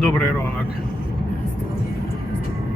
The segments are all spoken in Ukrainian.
Добрий ранок.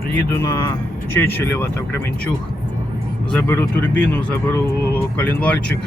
Їду на Чечелєва та в Кременчуг. Заберу турбіну, заберу колінвальчик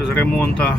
з ремонту. Е,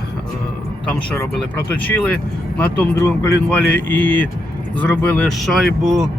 Там що робили? Проточили на тому другому колінвалі і зробили шайбу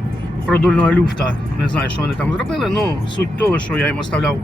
продольного люфта. Не знаю, що вони там зробили. Ну, суть того, що я їм оставляв,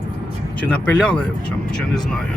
чи напиляли, чи не знаю.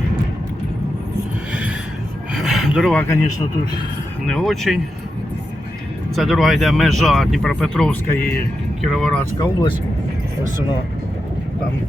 Дорога, звісно, тут не очень. Ця дорога йде межа Дніпропетровська і Кіровоградська область. Ось воно там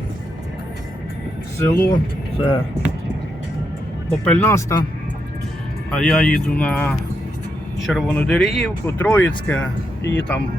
село, це Попельнаста. А я їду на Червону Дерев'ївку, Троїцьке і там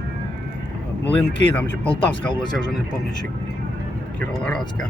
Млинки, там чи Полтавська область, я вже не пам'ятаю, чи Кіровоградська.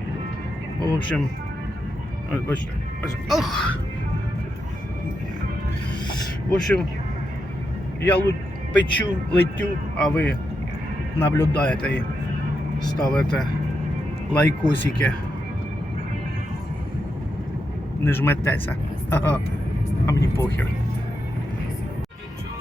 В общем, ось бачите. ось- Ох! В общем, я лу- печу, летю, а ви наблюдаєте і ставите лайкосики. Не жметеся. А мені похер.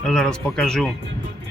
Я зараз покажу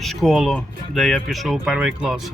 школу, де я пішов у перший клас.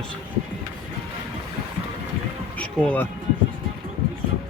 Ось. Школа.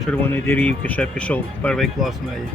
Червоної деревки, ще пішов в перший клас в неї.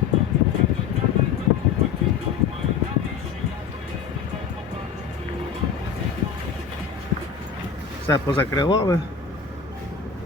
Все позакривали.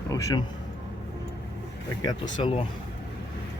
В общем, таке то село.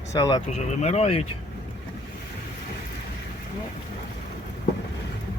Села тут вже вимирають. Ну,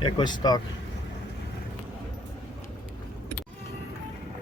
якось так.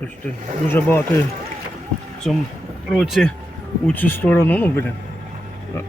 Бачите, Дуже багато в цьому році у цю сторону, ну блін.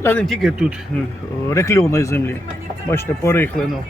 Та не тільки тут е, рехльоної землі. Бачите, порихлено.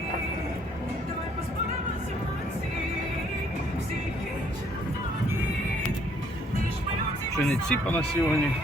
Пшениці сьогодні.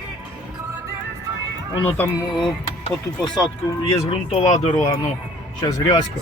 Воно там о, по ту посадку є ґрунтова дорога, ну зараз грязько.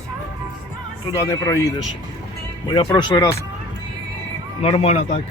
Туди не проїдеш. Бо я прошлий раз нормально так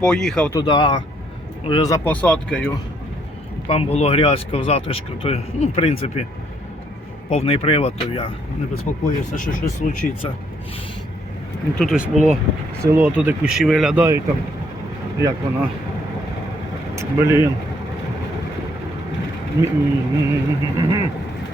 поїхав туди, а вже за посадкою. Там було грязько в затишку, то ну, в принципі повний привод, то я не безпокоївся, що щось случиться. Тут ось було село, туди кущі виглядають там, як воно. Блін.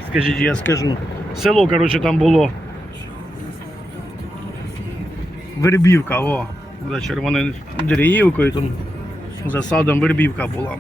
Скажіть, я скажу. Село, коротше, там було. Вербівка, о, за червоною дерев'ївкою, там за садом вербівка була.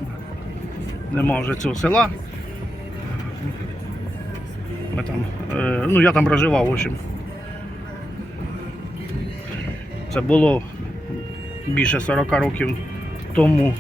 Нема вже цього села. Ми там, е, ну я там проживав, в общем. Це було більше 40 років тому.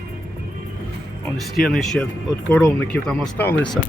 Вон стіни ще від коровників там осталися.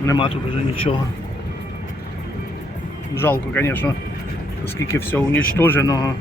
Нема тут вже нічого. Жалко, звісно, скільки всього уничтоженого.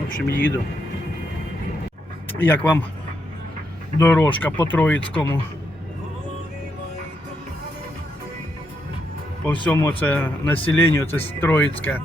В общем, їду. Як вам дорожка по Троїцькому? По всьому це населенню, це Троїцьке.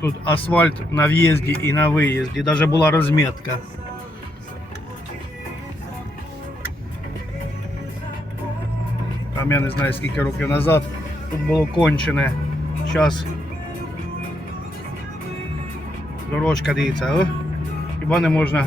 Тут асфальт на в'їзді і на виїзді. Навіть була розмітка. Там я не знаю скільки років назад тут було кончене. Зараз дорожка дивіться, о? хіба не можна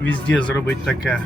везде зробити таке.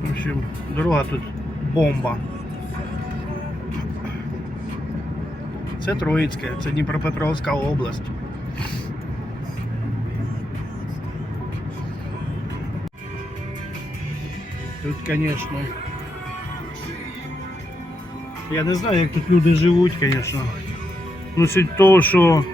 В общем, дорога тут бомба. Це Троїцьке, це Дніпропетровська область. Тут, звісно. Я не знаю, як тут люди живуть, звісно. Ну, суть того, що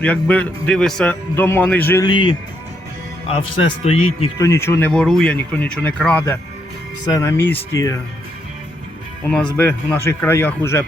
якби дивишся, дома не жилі, а все стоїть, ніхто нічого не ворує, ніхто нічого не краде, все на місці. У нас би в наших краях уже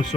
Ось.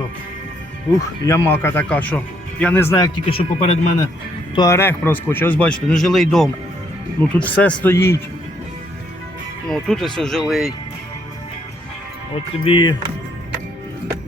Ух, ямака така, що. Я не знаю, як тільки що поперед мене туарег проскочив. Ось бачите, нежилий дом. Ну тут все стоїть. Ну тут ось жилий. От тобі.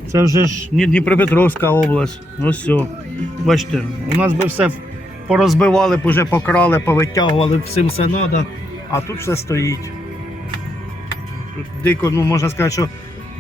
Це вже ж Дніпропетровська область. Ось все. Бачите, у нас би все порозбивали, б уже покрали, повитягували, всім все треба. А тут все стоїть. Тут дико, ну можна сказати, що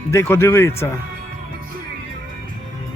дико дивиться.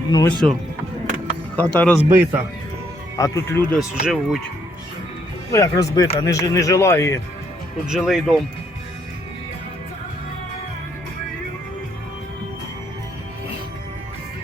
Ну ось. Хата розбита, а тут люди живуть. Ну як розбита, не, не жила і тут жилий дом.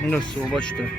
Ну все, бачите.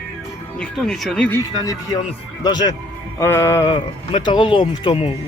Ніхто нічого, ні вікна не б'є, навіть е, металолом в тому,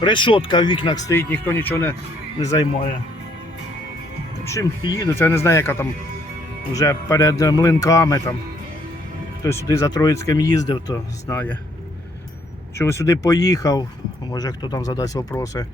решотка в вікнах стоїть, ніхто нічого не, не займає. В общем, їду, це я не знаю, яка там вже перед е, млинками там. Хто сюди за Троїцьким їздив, то знає. Чого сюди поїхав, може хто там задасть вопроси.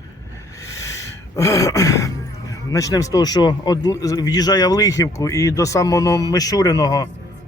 Почнемо з того, що в'їжджає в Лихівку і до самого Мишуриного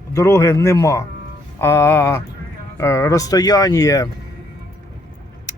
дороги нема. А е, розстояння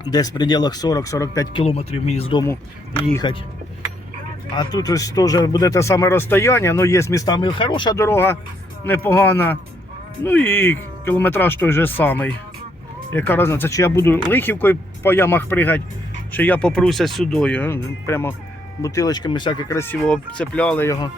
десь в пределах 40-45 кілометрів мені з дому їхати. А тут ось теж буде те саме розстояння, ну є містами хороша дорога, непогана. Ну і кілометраж той же самий. Яка різниця, чи я буду лихівкою по ямах пригати, чи я попруся. Ну, Прямо бутилочками всяке красиво обцепляли його.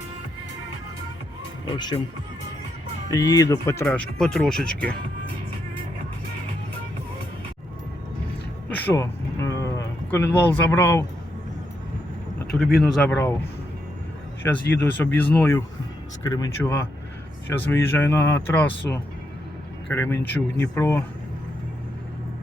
В общем, їду потрошечки. Ну що, е, коленвал забрав, турбіну забрав. Зараз їду з об'їзною з Кременчуга. Зараз виїжджаю на трасу Кременчуг Дніпро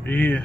і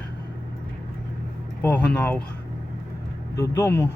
погнав додому.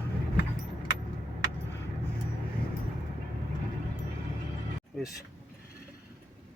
Ось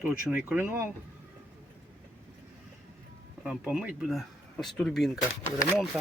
точений коленвал. Там помить буде. Ось турбінка ремонту.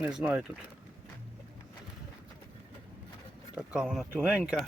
Не знаю тут. Така вона тугенька.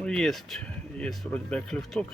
Ну, есть, есть вроде бы як.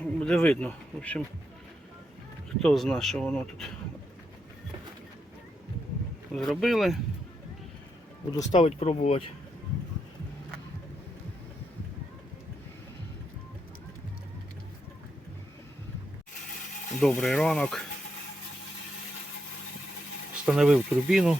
Буде видно. В общем, хто знає, що воно тут зробили. Буду ставити пробувати. Добрий ранок. Встановив турбіну.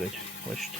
Дать, бачите.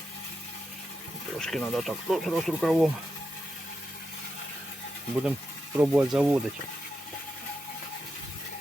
Трошки треба так роз рукавом. Будемо пробувати заводити.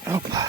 Опа.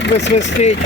Вроде бы свистить.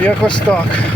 Якось. Так.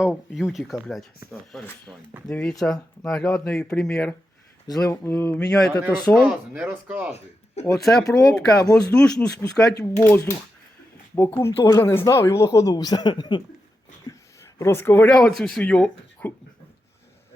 Кум грав Ютіка, блядь. Так, перестань. Дивіться, наглядний примір. Злив, е, міняєте Та то не сол. розказуй, не розказуй. Оце пробка воздушну спускати в воздух. Бо кум теж не знав і влоханувся. Розковыряв цю всю йо. ху-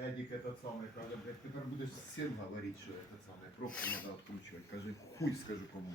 Едік этот самий каже, блядь, тепер будеш син говорити, що этот самий, пробку треба відкручувати. Каже, хуй скажу кому.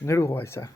Не ругайся.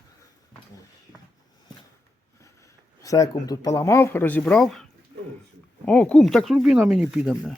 Все, кум тут поламав, розібрав. О, кум, так турбіна мені піде. мене.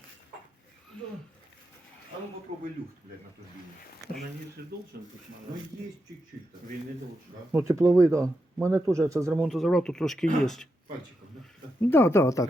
А ну попробуй люфт, блядь, на турбіні. Вона ніже должен бути Ну надо. є чуть-чуть там. Він не должен. Ну, тепловий, так. Да. У мене теж це з ремонту забрав, тут трошки є. Пальчиком, да? Да, да, так.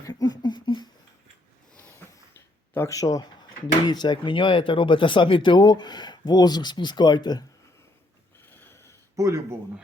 Так що дивіться, як міняєте, робите самі ТО, воздух спускайте. Полюбовно.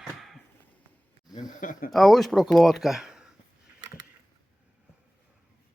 А ось прокладка.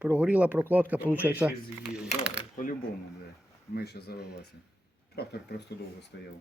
Прогоріла прокладка, виходить. так. з'їв. Да, по-любому, бля. ще завелася. Трактор просто довго стояв.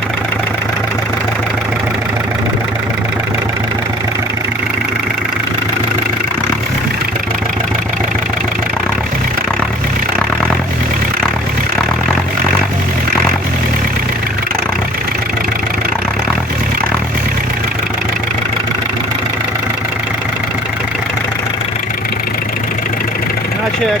Наче як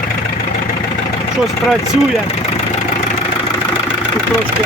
щось працює. Тут трошки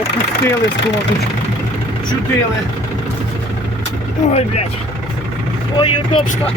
опустили, тут чудили. Ой, блядь. Ой, удобство.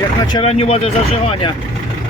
Як наче ранювати зажигання.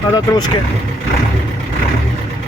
Треба трошки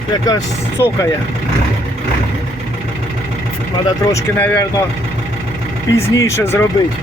якась цокає. Треба трошки, мабуть, пізніше зробити.